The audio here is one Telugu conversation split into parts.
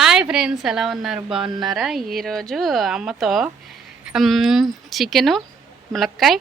హాయ్ ఫ్రెండ్స్ ఎలా ఉన్నారు? బాగున్నారా? ఈరోజు అమ్మతో చికెను ములక్కాయ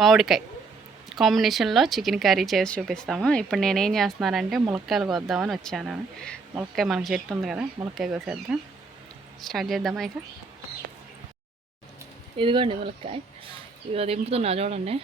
మామిడికాయ కాంబినేషన్లో చికెన్ కర్రీ చేసి చూపిస్తాము. ఇప్పుడు నేనేం చేస్తున్నానంటే ములక్కాయలు కొద్దామని వచ్చాను. ములక్కాయ మనకు చెట్టు ఉంది కదా ములక్కాయ కోసేద్దాం. స్టార్ట్ చేద్దామా ఇక? ఇదిగోండి ములక్కాయ. ఇదిగో దింపుతున్నా చూడండి.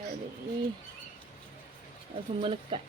అది ఒక ములక్కాయ.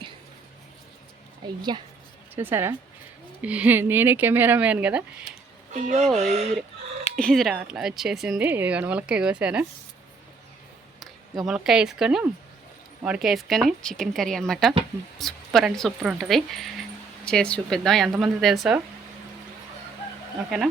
అయ్యా! చూసారా? నేనే కెమెరామ్యాన్ కదా? అయ్యో ఇది ఇది రావట్లా వచ్చేసింది. ఇది ములక్కాయ కోసాను. ఇక ములక్కాయ వేసుకొని వడకాయ వేసుకొని చికెన్ కర్రీ అనమాట సూపర్ అంటే సూపర్ ఉంటుంది. చేసి చూపిద్దాం. ఎంతమంది తెలుసో? ఓకేనా?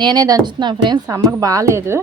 నేనే దంచుతున్నాను ఫ్రెండ్స్. అమ్మకు బాగాలేదు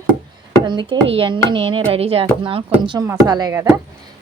అందుకే ఇవన్నీ నేనే రెడీ చేస్తున్నాను. కొంచెం మసాలే కదా.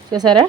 చూసారా?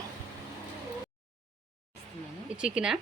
చికెనా?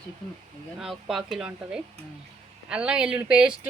ఒక పావు కిలో ఉంటుంది. అల్లం వెల్లుల్లి పేస్ట్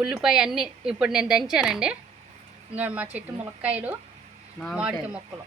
ఉల్లిపాయ అన్నీ ఇప్పుడు నేను దంచానండి. ఇంకా మా చెట్టు ములక్కాయలు మామిడికాయ మొక్కలు.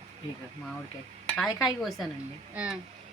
మామిడికాయ. కాయ కాయ కోసానండి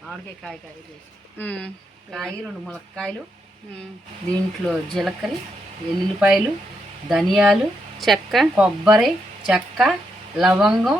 మామిడికాయ కాయ కాయ రెండు ములక్కాయలు. దీంట్లో జీలకర్ర ఎల్లుల్లిపాయలు ధనియాలు చెక్క. కొబ్బరి చెక్క లవంగం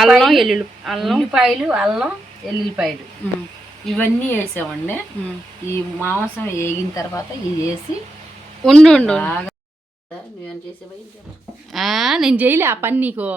అల్లం వెల్లుల్లి అల్లం. ఉల్లిపాయలు అల్లం ఎల్లుల్లిపాయలు ఇవన్నీ వేసామండి. ఈ మాంసం వేగిన తర్వాత ఇది వేసి ఉండు ఉండు. నేను నేను చేయలే ఆ పని నీకు.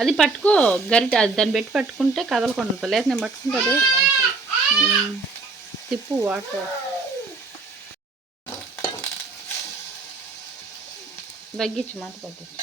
అది పట్టుకో గరిట అది దాన్ని పెట్టి పట్టుకుంటే కదలకుండా లేదు నేను పట్టుకుంటుంది తిప్పు వాటర్. తగ్గించు మాట తగ్గించు.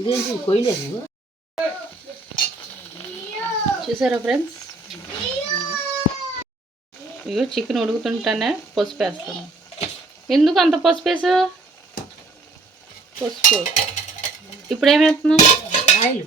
ఇదేంటి కొయ్యలేదు చూసారా ఫ్రెండ్స్? ఇగో చికెన్ ఉడుకుతుంటానే పసుపు వేస్తాను. ఎందుకు అంత పసుపు వేసు పసుపు. ఇప్పుడు ఏం వేస్తున్నావు? ఆయిల్.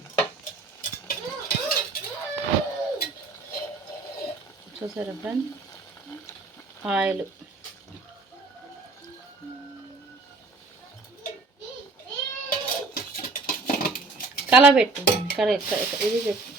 చూసారా ఫ్రెండ్స్? ఆయిల్. కళ పెట్టు. కళ ఇది పెట్టు.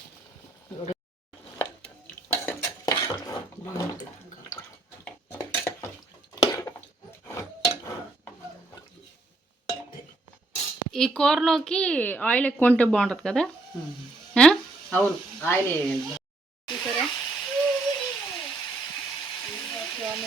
ఈ కూరలోకి ఆయిల్ ఎక్కువ ఉంటే బాగుంటుంది కదా? అవును ఆయిల్. చూసారా?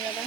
కదా?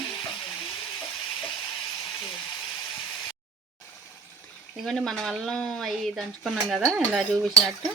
ఇదిగోండి మనం అల్లం అవి దంచుకున్నాం కదా ఇలా చూపించినట్టు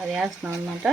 అది వేస్తున్నాం అనమాట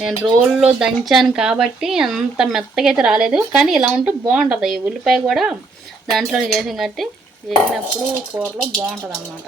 నేను రోల్లో దంచాను కాబట్టి అంత మెత్తగా అయితే రాలేదు కానీ ఇలా ఉంటే బాగుంటుంది. ఈ ఉల్లిపాయ కూడా దాంట్లోనే చేసాం కాబట్టి వేసినప్పుడు కూరలో బాగుంటుంది అన్నమాట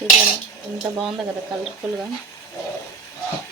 చూసారా ఎంత బాగుందో కదా కలర్ఫుల్గా.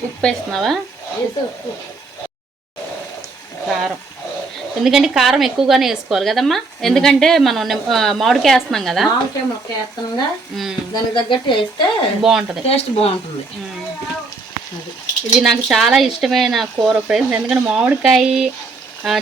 ఉప్పు వేస్తున్నావా వేసే ఉప్పు కారం. ఎందుకంటే కారం ఎక్కువగానే వేసుకోవాలి కదమ్మా? ఎందుకంటే మనం మామిడికాయ వేస్తున్నాం కదా. మామిడికాయ మొక్క దానికి తగ్గట్టు వేస్తే బాగుంటుంది. టేస్ట్ బాగుంటుంది. ఇది నాకు చాలా ఇష్టమైన కూర ఫ్రెండ్స్. ఎందుకంటే మామిడికాయ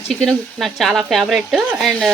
చికెన్ నాకు చాలా ఫేవరెట్ అండ్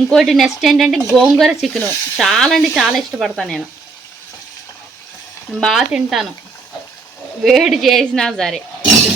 ఇంకోటి నెక్స్ట్ ఏంటంటే గోంగూర చికెన్. చాలా అంటే చాలా ఇష్టపడతాను నేను. బాగా తింటాను. వేడి చేసినా సరే.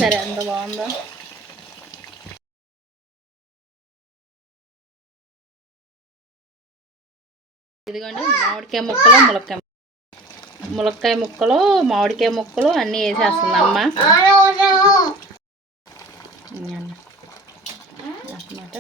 సరే ఎంత బాగుందో? ఇదిగోండి మామిడికాయ ముక్కలు ములక్కాయ ములక్కాయ ముక్కలు మామిడికాయ ముక్కలు అన్నీ వేసేస్తుంది అమ్మ. అన్నమాట.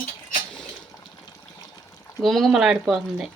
గుమగుమలాడిపోతుంది.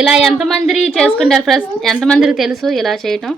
ఇలా ఎంతమంది చేసుకుంటారు ఫ్రెండ్స్? ఎంతమందికి తెలుసు ఇలా చేయటం?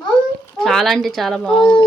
చాలా అంటే చాలా బాగుంది.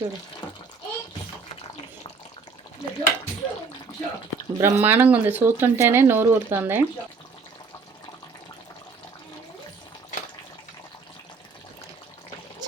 చూడు. బ్రహ్మాండంగా ఉంది. చూస్తుంటేనే నోరు ఊరుతుంది.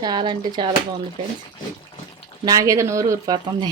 చాలా అంటే చాలా బాగుంది ఫ్రెండ్స్. నాకేదో నోరు ఊరిపోతుంది.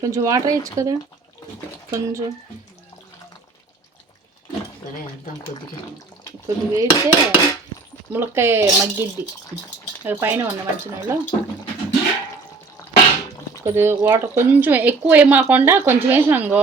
కొంచెం వాటర్ వేయచ్చు కదా? కొంచెం. సరే కొద్దిగా. కొద్దిగా వేస్తే ములక్కాయ మగ్గిద్ది. అది పైన ఉన్న మంచినీళ్ళు. కొద్దిగా వాటర్ కొంచెం ఎక్కువ వేయమాకుండా కొంచెం వేసినాంగో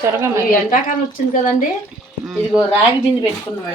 త్వరగా మగ్గి ఎండాకాలం వచ్చింది కదండి ఇదిగో రాగి బింది పెట్టుకున్నాం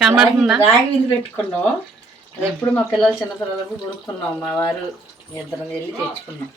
కనబడుతుందా? రాగి బింది పెట్టుకున్నాం. అది ఎప్పుడు మా పిల్లలు చిన్న పిల్లలకు కొనుక్కున్నాం మా వారు. ఇద్దరం వెళ్ళి తెచ్చుకున్నాం.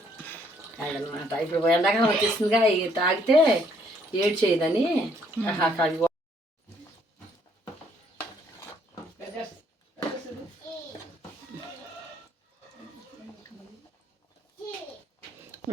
అదనమాట ఇప్పుడు ఎండాకాలం వచ్చేసిందిగా ఇవి తాగితే ఏడు చేయదని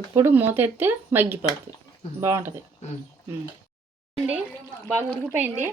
ఇప్పుడు మూత ఎత్తే మగ్గిపోతుంది. బాగుంటుంది. అండి బాగా ఉడికిపోయింది.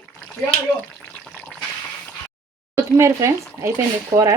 కొత్తిమీర ఫ్రెండ్స్ అయిపోయింది కూర.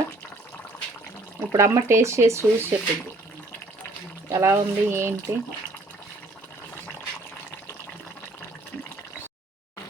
ఇప్పుడు అమ్మ టేస్ట్ చేసి చూసి చెప్పింది. ఎలా ఉంది ఏంటి?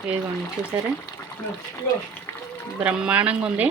ఇదిగోండి చూసారా? బ్రహ్మాండంగా ఉంది.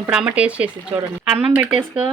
ఇప్పుడు అమ్మ టేస్ట్ చేసి చూడండి. అన్నం పెట్టేసుకో.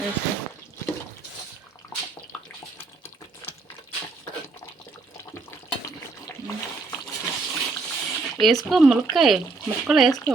వేసుకో. వేసుకో ములక్కాయ ముక్కలు వేసుకో.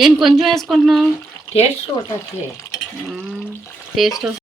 ఏం కొంచెం వేసుకుంటున్నావు? టేస్ట్ చూడటానికి టేస్ట్